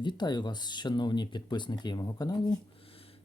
Вітаю вас, шановні підписники мого каналу.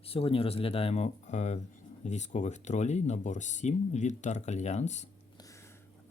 Сьогодні розглядаємо е, військових тролей набор 7 від Dark Alliance.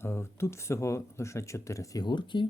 Е, тут всього лише 4 фігурки,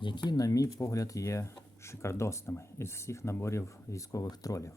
які, на мій погляд, є шикардосними із всіх наборів військових тролів.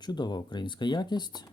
Чудова українська якість.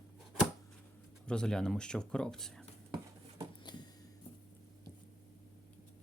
Розглянемо, що в коробці.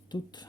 Тут,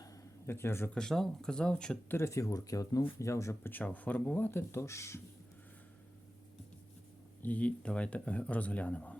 як я вже казав, казав, 4 фігурки. Одну я вже почав фарбувати, тож її давайте е, розглянемо.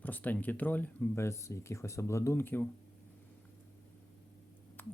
Простенький троль, без якихось обладунків.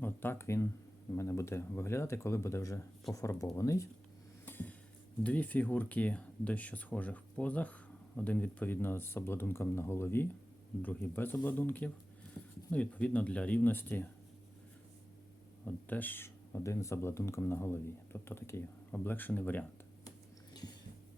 Отак він в мене буде виглядати, коли буде вже пофарбований. Дві фігурки дещо схожих в позах. Один, відповідно, з обладунком на голові, другий без обладунків. Ну, відповідно, для рівності От теж один з обладунком на голові. Тобто такий облегшений варіант.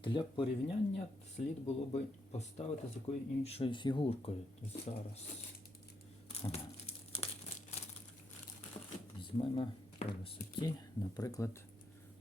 Для порівняння слід було би поставити з якою іншою фігуркою. Зараз. Ага. Візьмемо по висоті, наприклад,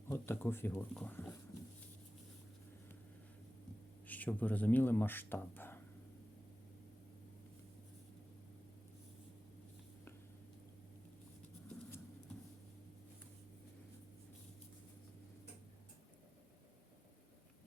от таку фігурку. Щоб ви розуміли масштаб.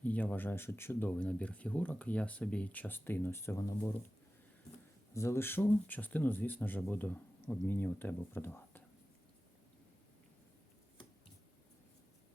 Я вважаю, що чудовий набір фігурок. Я собі частину з цього набору залишу, частину, звісно ж, буду обмінювати або продавати.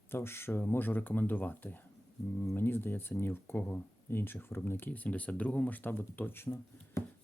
Тож, е, можу рекомендувати. Мені здається, ні в кого інших виробників 72 масштабу точно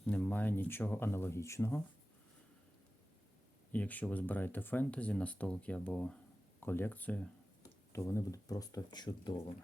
немає нічого аналогічного. Якщо ви збираєте фентезі, настолки або колекцію, то вони будуть просто чудовими.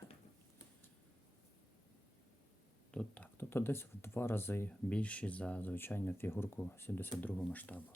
То так, тобто десь в два рази більші за звичайну фігурку 72 масштабу,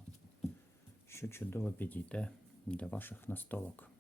що чудово підійде для ваших настолок.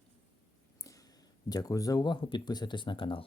Дякую за увагу, підписуйтесь на канал.